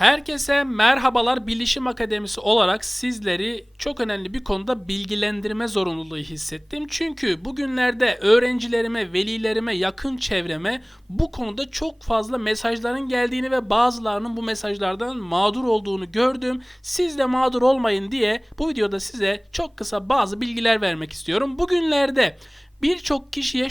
Herkese merhabalar Bilişim Akademisi olarak sizleri çok önemli bir konuda bilgilendirme zorunluluğu hissettim. Çünkü bugünlerde öğrencilerime, velilerime, yakın çevreme bu konuda çok fazla mesajların geldiğini ve bazılarının bu mesajlardan mağdur olduğunu gördüm. Siz de mağdur olmayın diye bu videoda size çok kısa bazı bilgiler vermek istiyorum. Bugünlerde Birçok kişiye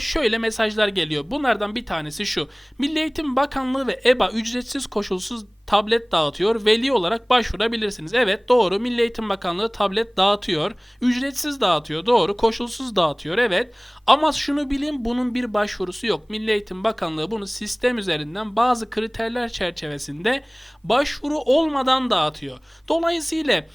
şöyle mesajlar geliyor. Bunlardan bir tanesi şu. Milli Eğitim Bakanlığı ve EBA ücretsiz koşulsuz tablet dağıtıyor. Veli olarak başvurabilirsiniz. Evet doğru. Milli Eğitim Bakanlığı tablet dağıtıyor. Ücretsiz dağıtıyor. Doğru. Koşulsuz dağıtıyor. Evet. Ama şunu bilin bunun bir başvurusu yok. Milli Eğitim Bakanlığı bunu sistem üzerinden bazı kriterler çerçevesinde başvuru olmadan dağıtıyor. Dolayısıyla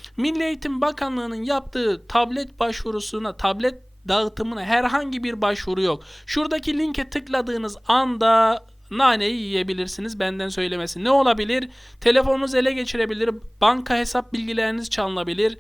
Milli Eğitim Bakanlığı'nın yaptığı tablet başvurusuna tablet dağıtımına herhangi bir başvuru yok. Şuradaki linke tıkladığınız anda naneyi yiyebilirsiniz benden söylemesi. Ne olabilir? Telefonunuz ele geçirebilir, banka hesap bilgileriniz çalınabilir,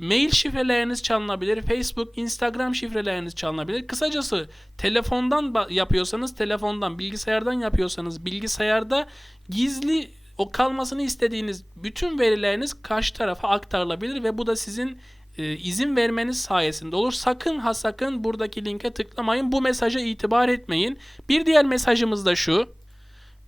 mail şifreleriniz çalınabilir, Facebook, Instagram şifreleriniz çalınabilir. Kısacası telefondan yapıyorsanız telefondan, bilgisayardan yapıyorsanız bilgisayarda gizli o kalmasını istediğiniz bütün verileriniz karşı tarafa aktarılabilir ve bu da sizin e, izin vermeniz sayesinde olur. Sakın ha sakın buradaki linke tıklamayın. Bu mesaja itibar etmeyin. Bir diğer mesajımız da şu.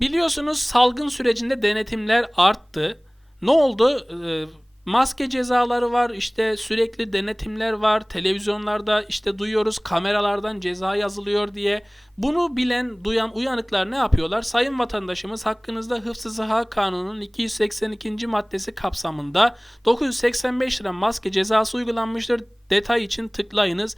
Biliyorsunuz salgın sürecinde denetimler arttı. Ne oldu? E, maske cezaları var, işte sürekli denetimler var, televizyonlarda işte duyuyoruz kameralardan ceza yazılıyor diye. Bunu bilen, duyan uyanıklar ne yapıyorlar? Sayın vatandaşımız hakkınızda Hıfzı Sıha Kanunu'nun 282. maddesi kapsamında 985 lira maske cezası uygulanmıştır. Detay için tıklayınız.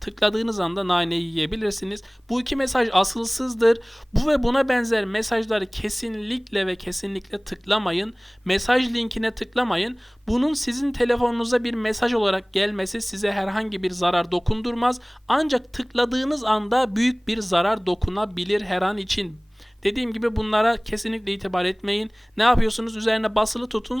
Tıkladığınız anda naneyi yiyebilirsiniz. Bu iki mesaj asılsızdır. Bu ve buna benzer mesajları kesinlikle ve kesinlikle tıklamayın. Mesaj linkine tıklamayın. Bunun sizin telefonunuza bir mesaj olarak gelmesi size herhangi bir zarar dokundurmaz. Ancak tıkladığınız anda büyük bir zarar dokunabilir her an için. Dediğim gibi bunlara kesinlikle itibar etmeyin. Ne yapıyorsunuz? Üzerine basılı tutun,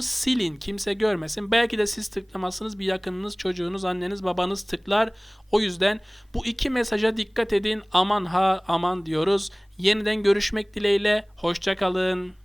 silin. Kimse görmesin. Belki de siz tıklamazsınız. Bir yakınınız, çocuğunuz, anneniz, babanız tıklar. O yüzden bu iki mesaja dikkat edin. Aman ha aman diyoruz. Yeniden görüşmek dileğiyle. Hoşçakalın.